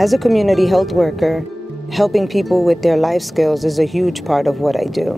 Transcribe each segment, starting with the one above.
As a community health worker, helping people with their life skills is a huge part of what I do.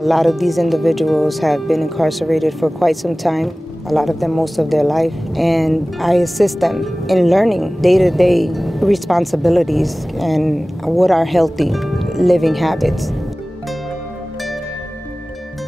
A lot of these individuals have been incarcerated for quite some time, a lot of them most of their life, and I assist them in learning day to day responsibilities and what are healthy living habits.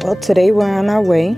Well, today we're on our way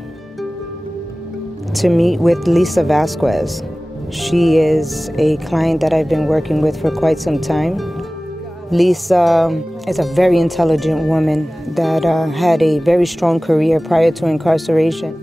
to meet with Lisa Vasquez. She is a client that I've been working with for quite some time. Lisa is a very intelligent woman that uh, had a very strong career prior to incarceration.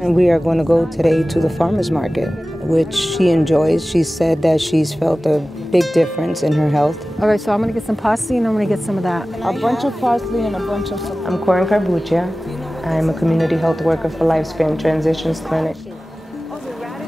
And we are going to go today to the farmer's market, which she enjoys. She said that she's felt a big difference in her health. All right, so I'm going to get some parsley and I'm going to get some of that. A bunch of parsley and a bunch of... I'm Corin Carbuccia. I'm a community health worker for Lifespan Transitions Clinic.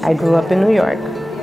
I grew up in New York.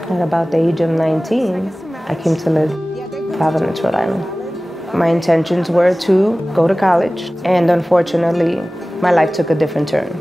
At about the age of 19, I came to live in Providence, Rhode Island. My intentions were to go to college, and unfortunately, my life took a different turn.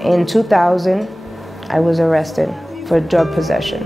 In 2000, I was arrested for drug possession.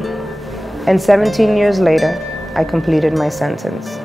And 17 years later, I completed my sentence.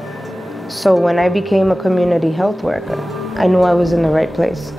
So when I became a community health worker, I knew I was in the right place.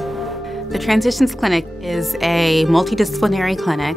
The Transitions Clinic is a multidisciplinary clinic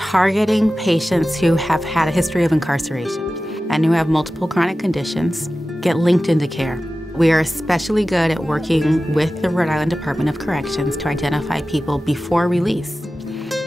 targeting patients who have had a history of incarceration and who have multiple chronic conditions get linked into care. We are especially good at working with the Rhode Island Department of Corrections to identify people before release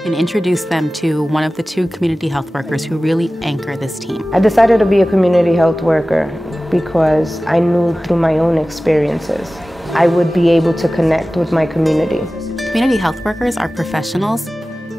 and introduce them to one of the two community health workers who really anchor this team. I decided to be a community health worker because I knew through my own experiences I would be able to connect with my community. Community health workers are professionals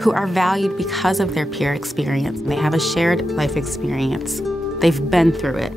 who are valued because of their peer experience. They have a shared life experience. They've been through it.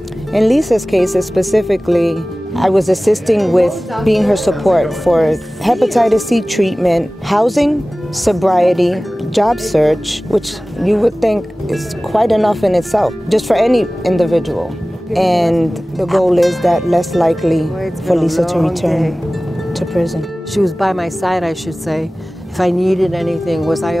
In Lisa's case specifically, I was assisting with being her support for hepatitis C treatment, housing, sobriety, job search, which you would think is quite enough in itself, just for any individual. And the goal is that less likely for Lisa to return to prison. She was by my side, I should say, if I needed anything, was I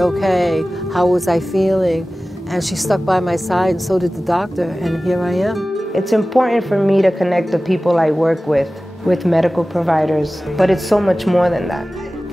okay? How was I feeling? And she stuck by my side, and so did the doctor, and here I am. It's important for me to connect the people I work with, with medical providers, but it's so much more than that.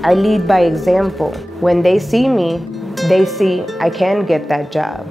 I lead by example. When they see me, they see I can get that job.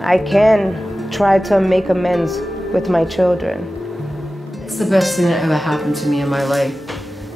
I can try to make amends with my children. It's the best thing that ever happened to me in my life.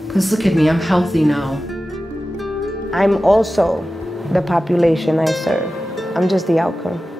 Because look at me, I'm healthy now. I'm also the population I serve. I'm just the outcome.